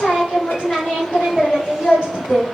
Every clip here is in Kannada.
ಛಾಯಾಕ್ಕೆ ಮುಂಚೆ ನಾನು ಎಂಟನೇ ತರಗತಿಯಲ್ಲಿ ಓದುತ್ತಿದ್ದೇನೆ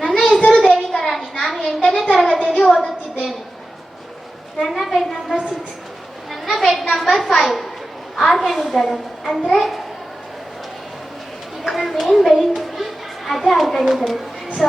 ನನ್ನ ಹೆಸರು ದೇವಿಕಾ ರಾಣಿ ನಾನು ಎಂಟನೇ ತರಗತಿಯಲ್ಲಿ ಓದುತ್ತಿದ್ದೇನೆ. ನನ್ನ ಬೆಡ್ ನಂಬರ್ ಸಿಕ್ಸ್ ನನ್ನ ಬೆಡ್ ನಂಬರ್ ಫೈವ್ ಗಾರ್ಡನ್ ಅಂದರೆ ಈಗ ಮೇನ್ ಏನು ಬೆಳಿತೀವಿ ಅದೇ ಆರ್ಗ್ಯಾನಿಕ್ ಗಾರ್ಡನ್ ಸೊ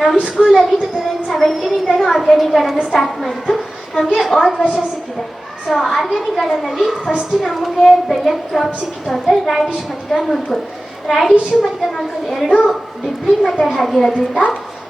ನಮ್ಮ ಸ್ಕೂಲಲ್ಲಿ ಟೂ ತೌಸಂಡ್ ಸೆವೆಂಟೀನಿಂದನೂ ಆರ್ಗ್ಯಾನಿಕ್ ಗಾರ್ಡನ್ ಸ್ಟಾರ್ಟ್ ಮಾಡಿದ್ದು. ನಮಗೆ ಹೋದ ವರ್ಷ ಸಿಕ್ಕಿದೆ. ಸೊ ಆರ್ಗ್ಯಾನಿಕ್ ಗಾರ್ಡನಲ್ಲಿ ಫಸ್ಟ್ ನಮಗೆ ಬೆಳೆ ಕ್ರಾಪ್ ಸಿಕ್ಕಿತ್ತು ಅಂದರೆ ರ್ಯಾಡಿಶ್ ಮತ್ತು ನೋಡ್ಕೊಂಡು ರ್ಯಾಡಿಶು ಮತ್ತು ನೋಡ್ಕೊಂಡು ಎರಡೂ ಡಿಪ್ಲಿಂಗ್ ಮೆಥಡ್ ಆಗಿರೋದ್ರಿಂದ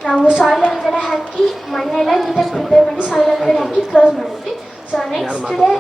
ನಾವು ಸಾಯಿಲ್ ಒಳಗಡೆ ಹಾಕಿ ಮಣ್ಣೆಲ್ಲ ನೀಟಾಗಿ ಪ್ರಿಪೇರ್ ಮಾಡಿ ಸಾಯಿಲ್ ಒಳಗಡೆ ಹಾಕಿ ಕ್ಲೋಸ್ ಮಾಡಿದ್ವಿ. ಸೊ ನೆಕ್ಸ್ಟ್ ಡೇ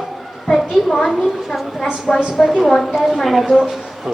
ಪ್ರತಿ ಮಾರ್ನಿಂಗ್ ನಮ್ಮ ಕ್ಲಾಸ್ ಬಾಯ್ಸ್ ಬಂದು ವಾಟರ್ ಮಾಡೋದು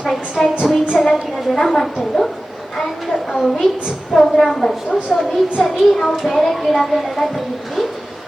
ನೆಕ್ಸ್ಟ್ ಟೈಮ್ ಸ್ವೀಟ್ಸ್ ಎಲ್ಲ ತಿನ್ನೋದೆಲ್ಲ ಮಾಡ್ತಾಯಿದ್ರು ಆ್ಯಂಡ್ ವೀಟ್ಸ್ ಪ್ರೋಗ್ರಾಮ್ ಬಂತು. ಸೊ ವೀಟ್ಸಲ್ಲಿ ನಾವು ಬೇರೆ ಗಿಡಗಳೆಲ್ಲ ತೆಗಿದ್ವಿ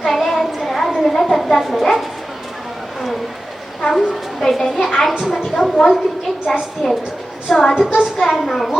ಕಳೆ ಅಂತಾರೆ ಅದನ್ನೆಲ್ಲ ತೆಗ್ದಾದ್ಮೇಲೆ ನಮ್ಮ ಬೆಡ್ಡಲ್ಲಿ ಆ್ಯಡ್ಸ್ ಮತ್ತು ಬಾಲ್ ಕ್ರಿಕೆಟ್ ಜಾಸ್ತಿ ಆಯಿತು. ಸೊ ಅದಕ್ಕೋಸ್ಕರ ನಾವು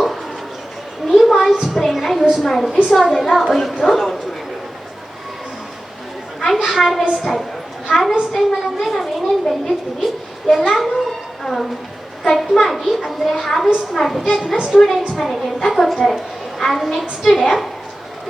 ನೀಮ್ ಆಯಿಲ್ ಸ್ಪ್ರೇನ ಯೂಸ್ ಮಾಡಿದ್ವಿ. ಸೊ ಅದೆಲ್ಲ ಹೋಯಿತು. ಆ್ಯಂಡ್ ಹಾರ್ವೆಸ್ಟ್ ಟೈಮ್ ಹಾರ್ವೆಸ್ಟ್ ಟೈಮಲ್ಲಿ ಅಂದರೆ ನಾವು ಏನೇನು ಬೆಳೆದಿರ್ತೀವಿ, ಎಲ್ಲನೂ ಕಟ್ ಮಾಡಿ, ಅಂದರೆ ಹಾರ್ವೆಸ್ಟ್ ಮಾಡಿಬಿಟ್ಟು ಅದನ್ನ ಸ್ಟೂಡೆಂಟ್ಸ್ ಮನೆಗೆ ಅಂತ ಕೊಡ್ತಾರೆ. ಆ್ಯಂಡ್ ನೆಕ್ಸ್ಟ್ ಡೇ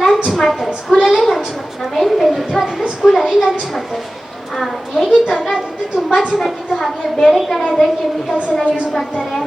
ಲಂಚ್ ಮಾಡ್ತಾರೆ. ಸ್ಕೂಲಲ್ಲೇ ಲಂಚ್ ಮಾಡ್ತಾರೆ. ನಾವೇನು ಬೆಳಿತೀವೋ ಅದನ್ನು ಸ್ಕೂಲಲ್ಲಿ ಲಂಚ್ ಮಾಡ್ತಾರೆ. ತುಂಬ ಚೆನ್ನಾಗಿತ್ತು. ಹಾಗೆ ಬೇರೆ ಕಡೆ ಆದರೆ ಕೆಮಿಕಲ್ಸ್ ಎಲ್ಲ ಯೂಸ್ ಮಾಡ್ತಾರೆ.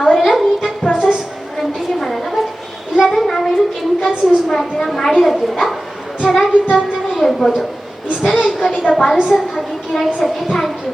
ಅವರೆಲ್ಲ ನೀಟಾಗಿ ಪ್ರೊಸೆಸ್ ಕಂಟಿನ್ಯೂ ಮಾಡಲ್ಲ. ಬಟ್ ಇಲ್ಲಾಂದರೆ ನಾವೇನು ಕೆಮಿಕಲ್ಸ್ ಯೂಸ್ ಮಾಡ್ತೀರ, ಮಾಡಿರೋದ್ರಿಂದ ಚೆನ್ನಾಗಿತ್ತು ಅಂತಲೇ ಹೇಳ್ಬೋದು. ಇಷ್ಟೆಲ್ಲ ಇಟ್ಕೊಂಡಿದ್ದ ಬಾಲು ಸರ್ ಹಾಗೆ ಕಿರಣ್ ಸರ್ಗೆ ಥ್ಯಾಂಕ್ ಯು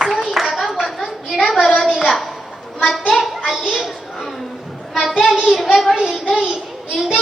ಸೊ ಒಂದೊಂದು ಗಿಡ ಬರೋದಿಲ್ಲ. ಮತ್ತೆ ಅಲ್ಲಿ ಮತ್ತೆ ಅಲ್ಲಿ ಇರುವೆಗಳು ಇಲ್ದೇ ಇಲ್ದೆ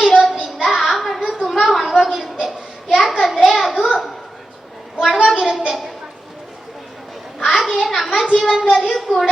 ಜೀವನದಲ್ಲಿ ಕೂಡ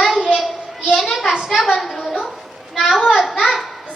ಏನೇ ಕಷ್ಟ ಬಂದ್ರೂ ನಾವು ಅದನ್ನ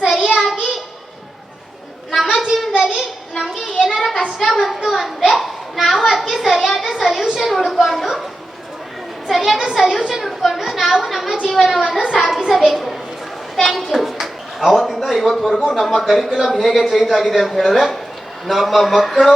ಸರಿಯಾಗಿ ನಮ್ಮ ಜೀವನದಲ್ಲಿ ನಮಗೆ ಏನಾರ ಕಷ್ಟ ಬಂತು ಅಂದ್ರೆ ನಾವು ಅದಕ್ಕೆ ಸರಿಯಾದ ಸೊಲ್ಯೂಷನ್ ಹುಡ್ಕೊಂಡು, ಸರಿಯಾದ ಸೊಲ್ಯೂಷನ್ ಹುಡ್ಕೊಂಡು ನಾವು ನಮ್ಮ ಜೀವನವನ್ನು ಸಾಗಿಸಬೇಕು. ಥ್ಯಾಂಕ್ ಯು ಅವತ್ತಿಂದ ಇವತ್ತವರೆಗೂ ನಮ್ಮ ಕರಿಕ್ಯುಲಮ್ ಹೇಗೆ ಚೇಂಜ್ ಆಗಿದೆ ಅಂತ ಹೇಳಿದ್ರೆ, ನಮ್ಮ ಮಕ್ಕಳು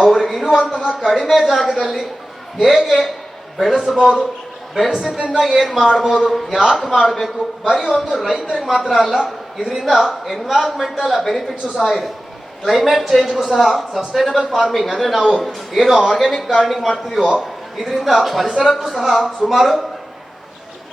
ಅವ್ರಿಗಿರುವಂತಹ ಕಡಿಮೆ ಜಾಗದಲ್ಲಿ ಹೇಗೆ ಬೆಳೆಸಬಹುದು ಬೆಳೆಸಿದ್ರಿಂದ ಏನ್ ಮಾಡ್ಬೋದು, ಯಾಕೆ ಮಾಡಬೇಕು, ಬರೀ ಒಂದು ರೈತರಿಗೆ ಮಾತ್ರ ಅಲ್ಲ, ಇದರಿಂದ ಎನ್ವೈರನ್ಮೆಂಟಲ್ ಬೆನಿಫಿಟ್ಸು ಸಹ ಇದೆ. ಕ್ಲೈಮೇಟ್ ಚೇಂಜ್ಗೂ ಸಹ ಸಸ್ಟೈನಬಲ್ ಫಾರ್ಮಿಂಗ್ ಅಂದ್ರೆ ನಾವು ಏನು ಆರ್ಗ್ಯಾನಿಕ್ ಗಾರ್ಡನಿಂಗ್ ಮಾಡ್ತಿದೀವೋ, ಇದರಿಂದ ಪರಿಸರಕ್ಕೂ ಸಹ ಸುಮಾರು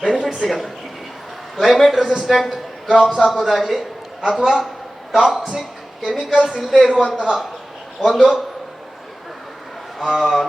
ಬೆನಿಫಿಟ್ ಸಿಗುತ್ತೆ. ಕ್ಲೈಮೇಟ್ ರೆಸಿಸ್ಟೆಂಟ್ ಕ್ರಾಪ್ಸ್ ಹಾಕೋದಾಗ್ಲಿ, ಅಥವಾ ಟಾಕ್ಸಿಕ್ ಕೆಮಿಕಲ್ಸ್ ಇಲ್ಲದೆ ಇರುವಂತಹ ಒಂದು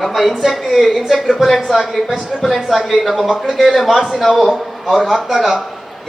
ನಮ್ಮ ಇನ್ಸೆಕ್ಟ್ ಇನ್ಸೆಕ್ಟ್ ರಿಪಲೆಂಟ್ಸ್ ಆಗಲಿ ಪೆಸ್ಟ್ ರಿಪಲೆಂಟ್ಸ್ ಆಗಲಿ ನಮ್ಮ ಮಕ್ಕಳ ಕೈಯಲ್ಲೇ ಮಾಡಿಸಿ ನಾವು ಅವ್ರಿಗೆ ಹಾಕಿದಾಗ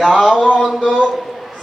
ಯಾವ ಒಂದು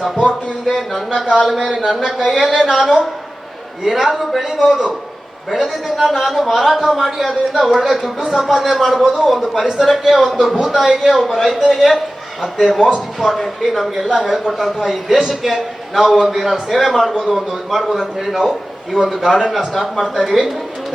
ಸಪೋರ್ಟ್ ಇಲ್ಲದೆ ನನ್ನ ಕಾಲ ಮೇಲೆ, ನನ್ನ ಕೈಯಲ್ಲೇ ನಾನು ಏನಾದರೂ ಬೆಳಿಬಹುದು ಬೆಳೆದಿದ್ದನ್ನ ನಾನು ಮಾರಾಟ ಮಾಡಿ, ಅದರಿಂದ ಒಳ್ಳೆ ದುಡ್ಡು ಸಂಪಾದನೆ ಮಾಡ್ಬೋದು. ಒಂದು ಪರಿಸರಕ್ಕೆ, ಒಂದು ಭೂತಾಯಿಗೆ, ಒಬ್ಬ ರೈತನಿಗೆ ಮತ್ತೆ ಮೋಸ್ಟ್ ಇಂಪಾರ್ಟೆಂಟ್ಲಿ ನಮ್ಗೆಲ್ಲ ಹೇಳ್ಕೊಟ್ಟಂತಹ ಈ ದೇಶಕ್ಕೆ ನಾವು ಒಂದು ಏನಾದ್ರು ಸೇವೆ ಮಾಡ್ಬೋದು, ಒಂದು ಇದು ಮಾಡ್ಬೋದು ಅಂತ ಹೇಳಿ ನಾವು ಈ ಒಂದು ಗಾರ್ಡನ್ನ ಸ್ಟಾರ್ಟ್ ಮಾಡ್ತಾ ಇದೀವಿ.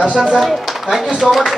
Darshan sir thank you so much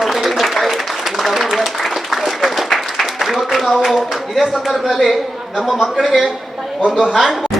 ಇವತ್ತು ನಾವು ಇದೇ ಸಂದರ್ಭದಲ್ಲಿ ನಮ್ಮ ಮಕ್ಕಳಿಗೆ ಒಂದು ಹ್ಯಾಂಡ್